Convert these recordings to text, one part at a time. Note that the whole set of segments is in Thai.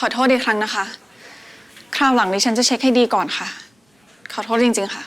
ขอโทษอีกครั้งนะคะ คราวหลังดิฉันจะเช็คให้ดีก่อนค่ะ ขอโทษจริง ๆ ค่ะ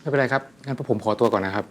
ไม่เป็นไรครับ งั้นพวกผมขอตัวก่อนนะครับ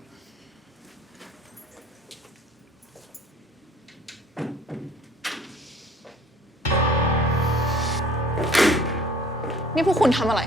นี่พวกคุณทำอะไร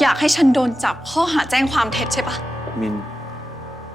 อยากให้ฉันโดนจับข้อหาแจ้งความเท็จใช่ปะมิน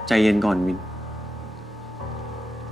ใจเย็นก่อนมิน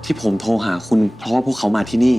ที่ผมโทรหาคุณ เพราะว่าพวกเขามาที่นี่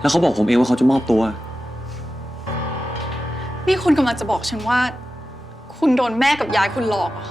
แล้วเขาบอกผมเองว่าเขาจะมอบตัว นี่คุณกำลังจะบอกฉันว่า คุณโดนแม่กับยายคุณหลอกเหรอ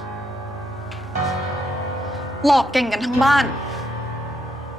หลอกเก่งกันทั้งบ้าน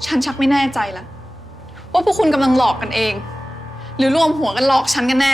ฉันชักไม่แน่ใจแล้วว่าพวกคุณกำลังหลอกกันเอง หรือรวมหัวกันหลอกฉันกันแน่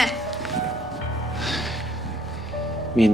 มิน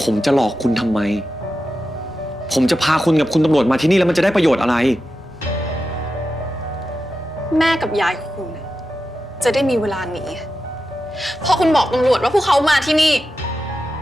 ผมจะหลอกคุณทำไม ผมจะพาคุณกับคุณตำรวจมาที่นี่แล้วมันจะได้ประโยชน์อะไร แม่กับยายคุณน่ะจะได้มีเวลาหนีพอคุณบอกตำรวจว่าพวกเขามาที่นี่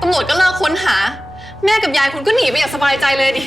ตำรวจก็เลิกค้นหา แม่กับยายคุณก็หนีไปอย่างสบายใจเลยดิ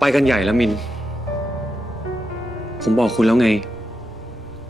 ไปกันใหญ่แล้วมิน ผมบอกคุณแล้วไง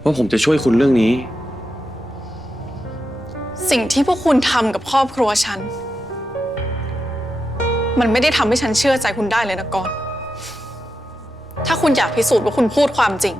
ว่าผมจะช่วยคุณเรื่องนี้ สิ่งที่พวกคุณทำกับครอบครัวฉัน มันไม่ได้ทำให้ฉันเชื่อใจคุณได้เลยนะกอนถ้าคุณอยากพิสูจน์ว่าคุณพูดความจริง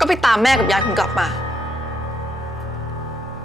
ก็ไปตามแม่กับยายคุณกลับมา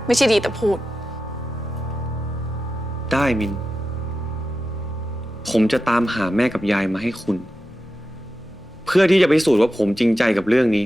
ไม่ใช่ดีแต่พูด ได้มิน ผมจะตามหาแม่กับยายมาให้คุณ เพื่อที่จะไปพิสูจน์ว่าผมจริงใจกับเรื่องนี้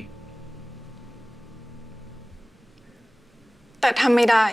แต่ถ้าไม่ได้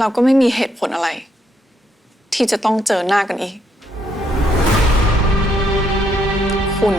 เราก็ไม่มีเหตุผลอะไร ที่จะต้องเจอหน้ากันอีก คุณ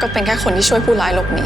ก็เป็นแค่คนที่ช่วยผู้ร้ายหลบหนี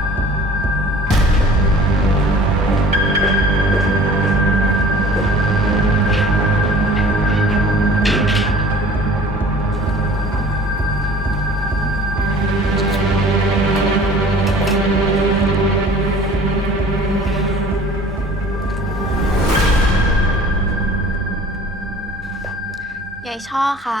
ยายช่อคะ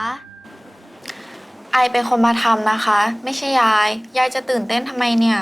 ไอเป็นคนมาทำนะคะ ไม่ใช่ยาย ยายจะตื่นเต้นทำไมเนี่ย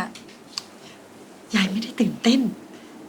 ยายไม่ได้ตื่นเต้น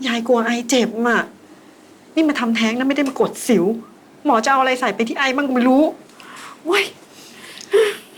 ยายกลัวไอเจ็บอะ นี่มาทำแท้งนะไม่ได้มากดสิว หมอจะเอาอะไรใส่ไปที่ไอบ้างก็ไม่รู้เว้ย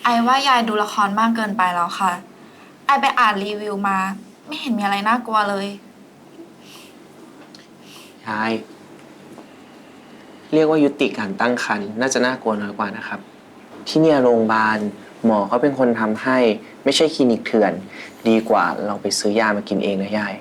ไอว่ายายดูละครมากเกินไปแล้วค่ะ ไอไปอ่านรีวิวมา ไม่เห็นมีอะไรน่ากลัวเลย ยาย เรียกว่ายุติการตั้งครรภ์น่าจะน่ากลัวน้อยกว่านะครับ ที่เนี่ยโรงพยาบาลหมอเขาเป็นคนทำให้ไม่ใช่คลินิกเถื่อน ดีกว่าเราไปซื้อยามากินเองนะยาย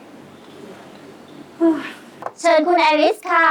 เชิญคุณไอริสค่ะ